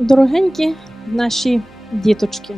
Дорогенькі наші діточки,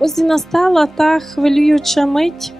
ось і настала та хвилююча мить,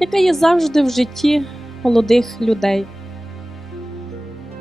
яка є завжди в житті молодих людей.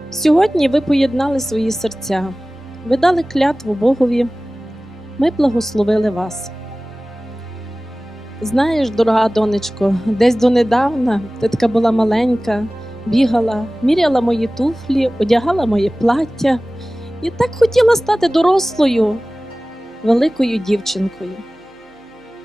Сьогодні ви поєднали свої серця, ви дали клятву Богові, ми благословили вас. Знаєш, дорога донечко, десь донедавна ти така була маленька, бігала, міряла мої туфлі, одягала моє плаття і так хотіла стати дорослою, великою дівчинкою.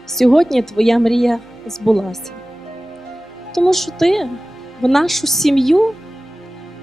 Сьогодні твоя мрія збулася, тому що ти в нашу сім'ю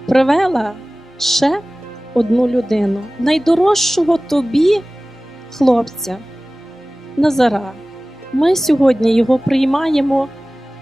привела ще одну людину, найдорожчого тобі хлопця Назара. Ми сьогодні його приймаємо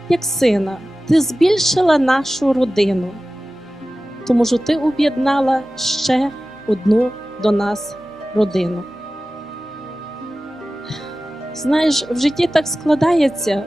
як сина. Ти збільшила нашу родину, тому що ти об'єднала ще одну до нас родину. Знаєш, в житті так складається,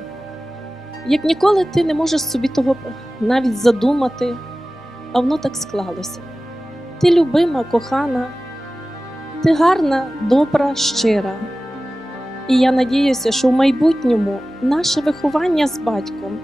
як ніколи ти не можеш собі того навіть задумати, а воно так склалося. Ти любима, кохана, ти гарна, добра, щира. І я надіюся, що в майбутньому наше виховання з батьком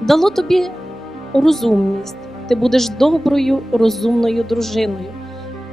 дало тобі розумність. Ти будеш доброю, розумною дружиною.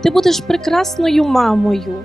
Ти будеш прекрасною мамою.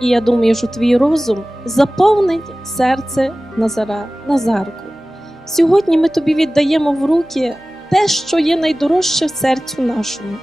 І я думаю, що твій розум заповнить серце Назара Назарку. Сьогодні ми тобі віддаємо в руки те, що є найдорожче в серцю нашому.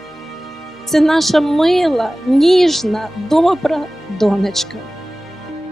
Це наша мила, ніжна, добра донечка.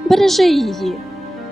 Бережи її,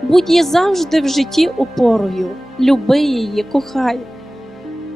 будь їй завжди в житті опорою, люби її, кохай.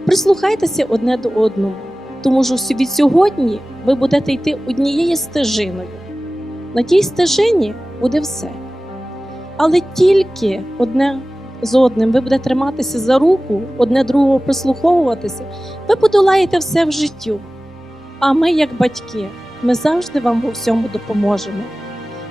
Прислухайтеся одне до одного, тому що від сьогодні ви будете йти однією стежиною. На тій стежині буде все. Але тільки одне з одним ви будете триматися за руку, одне другого прислуховуватися, ви подолаєте все в життю. А ми, як батьки, ми завжди вам у всьому допоможемо.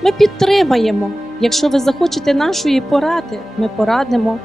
Ми підтримаємо. Якщо ви захочете нашої поради, ми порадимо.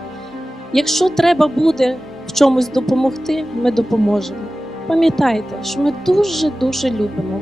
Якщо треба буде в чомусь допомогти, ми допоможемо. Пам'ятайте, що ми дуже-дуже любимо.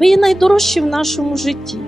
Ви є найдорожчі в нашому житті.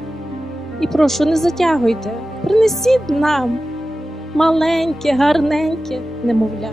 І прошу, не затягуйте, принесіть нам маленьке, гарненьке немовля.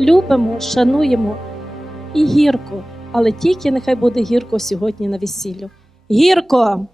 Любимо, шануємо і гірко, але тільки нехай буде гірко сьогодні на весіллю. Гірко!